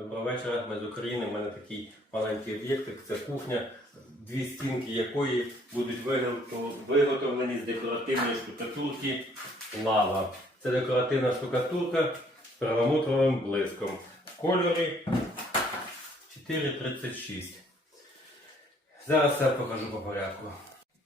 Доброго вечора, ми з України. У мене такий маленький об'єктик. Це кухня, дві стінки якої будуть виготовлені з декоративної штукатурки лава. Це декоративна штукатурка з перламутровим блиском. В кольорі 4,36. Зараз все покажу по порядку.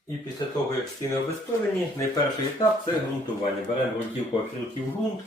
І після того, як стіни обезпечені, найперший етап це ґрунтування. Беремо ґрунтівку окрутів ґрунт,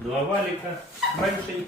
два валіка, менший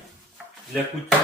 для кутю.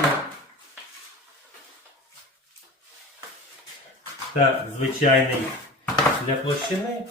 Та звичайний для площини.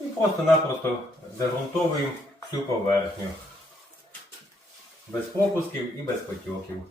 І просто-напросто загрунтовуємо всю поверхню. Без пропусків і без потьоків.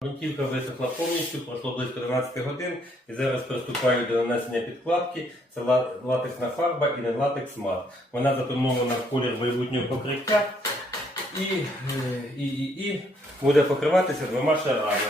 Грунтівка висохла повністю, пройшло близько 12 годин і зараз приступаю до нанесення підкладки. Це латексна фарба і не латекс мат. Вона затонована в колір майбутнього покриття і, е, і, і, і буде покриватися двома шарами.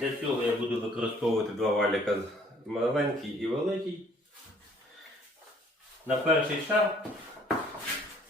Для цього я буду використовувати два валіка маленький і великий. На перший шар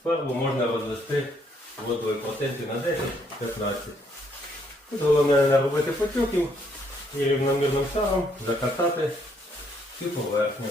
фарбу можна розвести водою процентів на 10-15. Тут головне не робити потюків і рівномірним шаром закатати всю поверхню.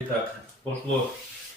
І так, пройшло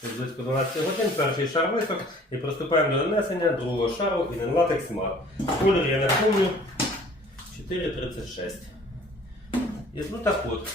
близько 12 годин, перший шар висох і приступаємо до нанесення другого шару і латекс мат. Колір я напомню 4,36. І ну так от.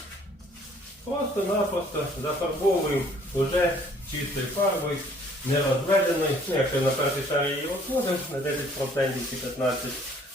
Просто-напросто зафарбовуємо вже чистою фарбою, не розведеною. Ну, якщо на перший шар її розводив на 10% чи 15%,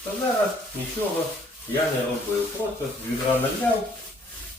то зараз нічого я не робив. Просто з відра наляв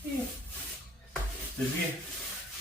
і собі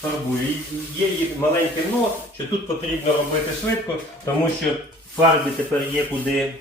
фарбую. Є її маленький нос, що тут потрібно робити швидко, тому що фарбі тепер є куди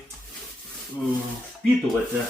м, впітуватися.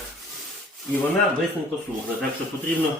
І вона весненько сухне. Так що потрібно,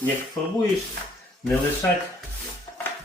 як фарбуєш, не лишати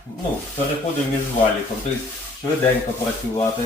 ну, переходив між валіком, тобто швиденько працювати.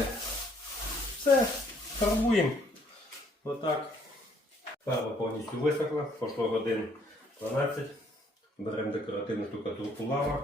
Все, фарбуємо. Отак. Фарба повністю висохла, пройшло годин 12. Беремо декоративну штукатурку лава.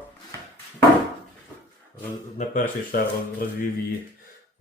На перший шар розвів її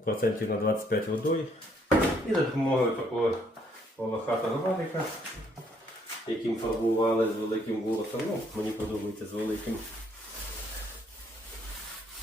процентів на 25 водою. І за допомогою такого волохатого валіка, яким фарбували з великим ворсом, ну, мені подобається з великим.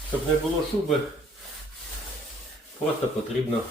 Щоб не було шуби, просто потрібно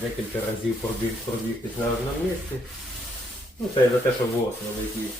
декілька разів пробігтись на одному місці. Ну, це за те, що ворс великий.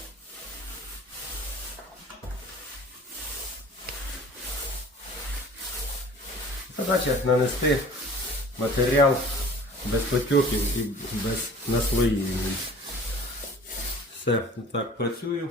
Задача нанести матеріал без потьоків і без наслоєння. Все, так працюю.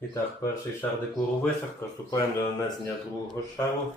І так, перший шар декору висох, приступаємо до нанесення другого шару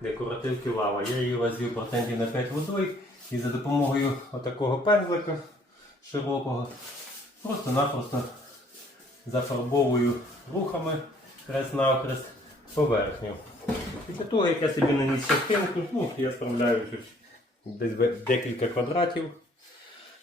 декоративки лава. Я її розвів процентів на 5 водою і за допомогою отакого пензлика широкого просто-напросто зафарбовую рухами хрест-навхрест поверхню. Після того, як я собі наніс частинку, ну, я справляю десь декілька квадратів.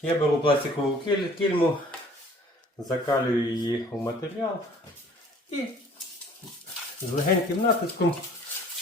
Я беру пластикову кільму, закалюю її у матеріал і з легеньким натиском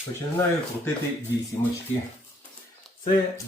починаю крутити вісімочки. Це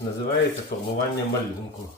називається формування малюнку.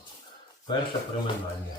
Перше приминання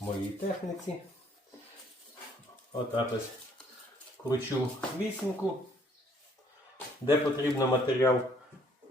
в моїй техніці. Отак ось кручу вісімку, де потрібно матеріал.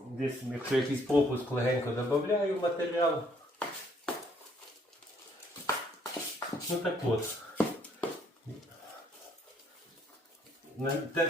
Десь, якщо якийсь пропуск легенько додаю матеріал. Ну так от.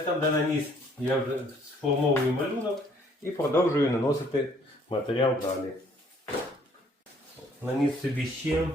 Там, де наніс, я вже сформовую малюнок і продовжую наносити матеріал далі. Наніс собі ще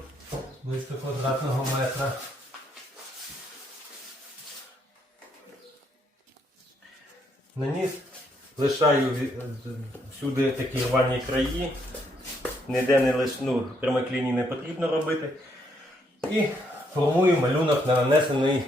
близько квадратного метра. Наніс, лишаю всюди такі рвані краї, ніде не лиш, ну, ліній не потрібно робити. І формую малюнок на нанесений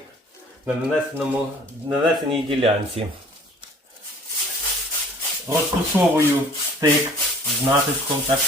на нанесеному, нанесеній ділянці. Розтушовую стик з натиском. Так.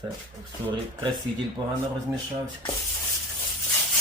Так, сорі, краситель погано розмішався.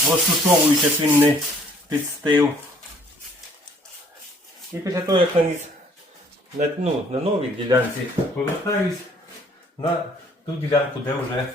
Розтушовую, щоб він не підстив. І після того, як наніс на, ну, на новій ділянці повертаюсь на ту ділянку, де вже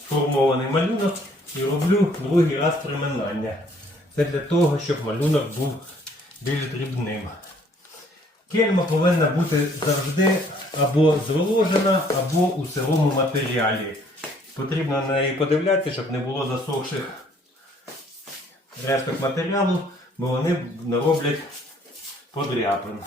сформований малюнок і роблю другий раз приминання. Це для того, щоб малюнок був більш дрібним. Кельма повинна бути завжди або зволожена, або у сирому матеріалі. Потрібно на неї подивлятися, щоб не було засохших решток матеріалу, бо вони нароблять подряпин.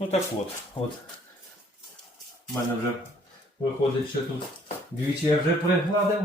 Ну так от, от. У мене вже виходить, що тут двічі я вже пригладив.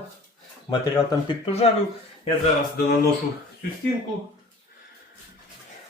Матеріал там підтужавив. Я зараз донаношу всю стінку.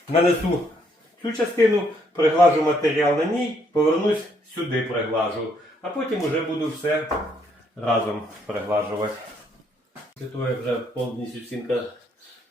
Нанесу цю частину, приглажу матеріал на ній, повернусь сюди приглажу. А потім вже буду все разом приглажувати. Після того, як вже повністю стінка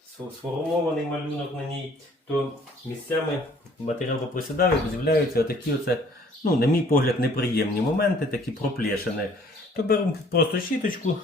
сформований малюнок на ній, то місцями матеріал поприсідав і з'являються такі оце, ну, на мій погляд, неприємні моменти, такі проплешини. То беремо просто щіточку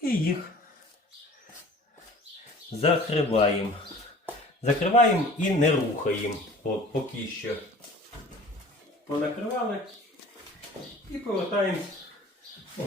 і їх закриваємо. Закриваємо і не рухаємо поки що. Понакривали і повертаємо. Ну,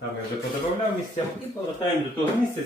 там я вже подобавляв місцям і повертаємо до того місця,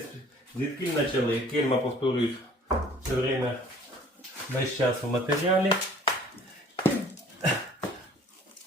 звідки почали. Кельма повторюють все время весь час в матеріалі.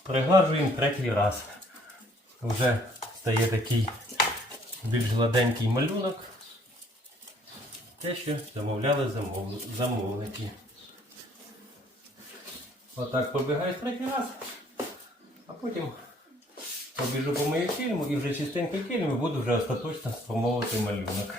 Приглажуємо третій раз. Вже стає такий більш гладенький малюнок. Те, що замовляли замов- замовники. Отак побігаю третій раз, а потім побіжу по мою кільму і вже чистенько кільму буду вже остаточно сформовувати малюнок.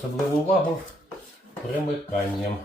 Особливу увагу примиканням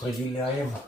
приділяємо.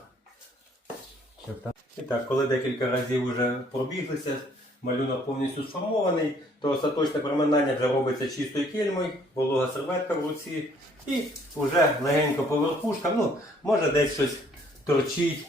І так, коли декілька разів вже пробіглися, малюнок повністю сформований, то остаточне приминання вже робиться чистою кельмою, волога серветка в руці. І вже легенько по верхушкам, ну, може десь щось торчить.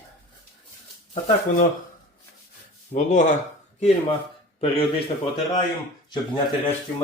А так воно волога кельма, періодично протираємо, щоб зняти рештки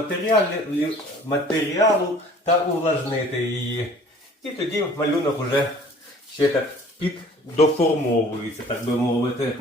матеріалу, та увлажнити її. І тоді малюнок вже ще так під доформовується, так би мовити.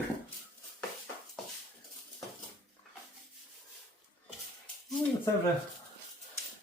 Ну і це вже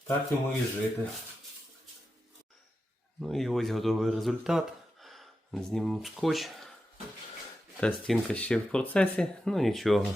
так йому і жити. Ну і ось готовий результат. Знімемо скотч. Та стінка ще в процесі, ну нічого.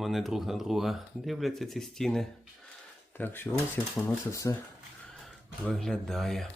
Вони друг на друга дивляться ці стіни. Так що ось як воно це все виглядає.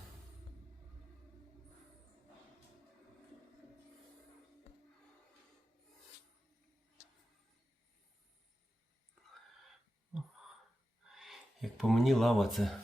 Як по мені лава це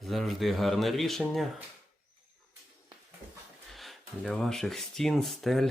завжди гарне рішення для ваших стін, стель,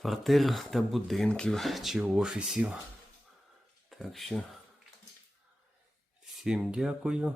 квартир та будинків чи офісів. Так що всім дякую.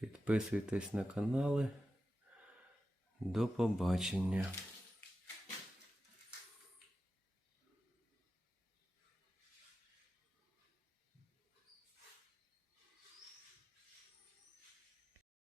Підписуйтесь на канали. До побачення.